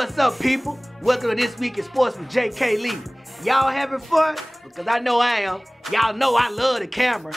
What's up, people? Welcome to This Week in Sports with J.K. Lee. Y'all having fun? Because I know I am. Y'all know I love the camera.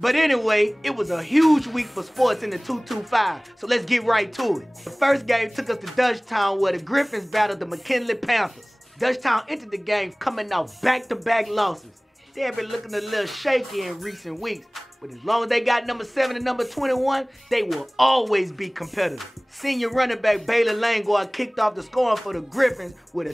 But anyway, it was a huge week for sports in the 225, so let's get right to it. The first game took us to Dutchtown where the Griffins battled the McKinley Panthers. Dutchtown entered the game coming off back-to-back losses. They have been looking a little shaky in recent weeks, but as long as they got number 7 and number 21, they will always be competitive. Senior running back Baylor Langard kicked off the scoring for the Griffins with a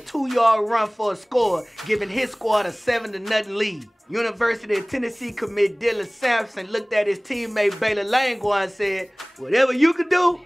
two-yard run for a score, giving his squad a 7 to nothing lead. University of Tennessee commit Dylan Sampson looked at his teammate Baylor Langard and said, whatever you can do,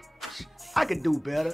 I can do better.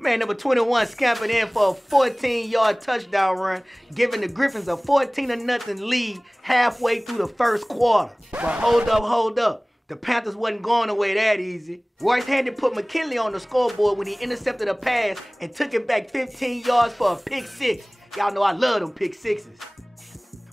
Man, number 21 scampered in for a 14-yard touchdown run, giving the Griffins a 14 to nothing lead halfway through the first quarter. But hold up, hold up. The Panthers wasn't going away that easy. Royce Hampton put McKinley on the scoreboard when he intercepted a pass and took it back 15 yards for a pick six. Y'all know I love them pick sixes.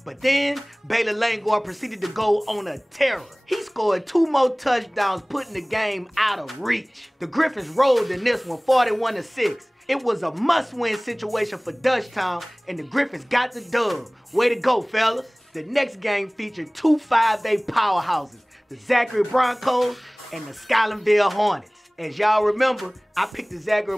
But then Baylor Langor proceeded to go on a terror. He scored two more touchdowns, putting the game out of reach. The Griffins rolled in this one 41 to 6. It was a must-win situation for Dutchtown, and the Griffins got the dub. Way to go, fellas. The next game featured two 5A powerhouses, the Zachary Broncos and the Scotlandville Hornets. As y'all remember, I picked the Zachary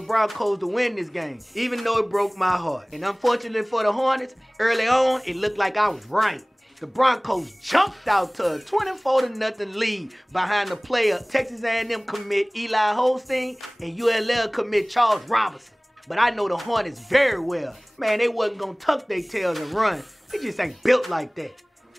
Broncos to win this game, even though it broke my heart. And unfortunately for the Hornets, early on, it looked like I was right. The Broncos jumped out to a 24 to nothing lead behind the player Texas A&M commit Eli Holstein and ULL commit Charles Robinson. But I know the Hornets very well. Man, they wasn't gonna tuck their tails and run. They just ain't built like that.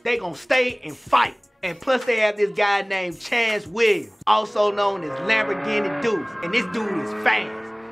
They gonna stay and fight. And plus they have this guy named Chance Williams, also known as Lamborghini Deuce. And this dude is fast.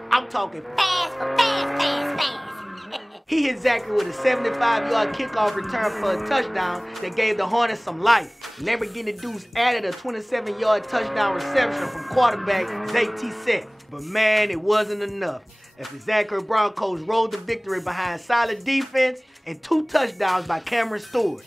I'm talking fast fast, fast, fast. he hit Zachary with a 75-yard kickoff return for a touchdown that gave the Hornets some life. Lamborghini Deuce added a 27-yard touchdown reception from quarterback Zay Set. But man, it wasn't enough. As the Zachary Broncos rolled the victory behind solid defense and two touchdowns by Cameron Stewart.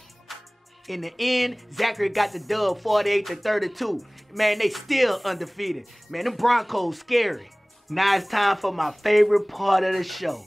In the end, Zachary got the dub 48 to 32. Man, they still undefeated. Man, the Broncos scary. Now it's time for my favorite part of the show.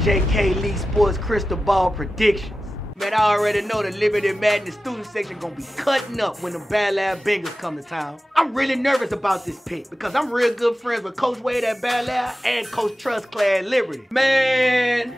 JK Lee Sports Crystal Ball predictions. Man, I already know the Limited Madness student section gonna be cutting up when the Bad Lab Bengals come to town. I'm really nervous about this pick because I'm real good friends with Coach Wade at Bad Lab and Coach Trust Clay at Liberty. Man,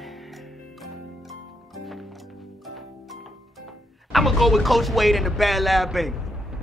I'm gonna go with Coach Wade and the Bad Lab.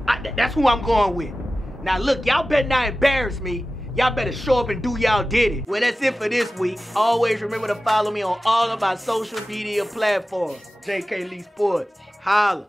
I, that's who I'm going with. Now look, y'all better not embarrass me. Y'all better show up and do y'all did it. Well, that's it for this week. Always remember to follow me on all of my social media platforms. JK Lee Sports. Holla.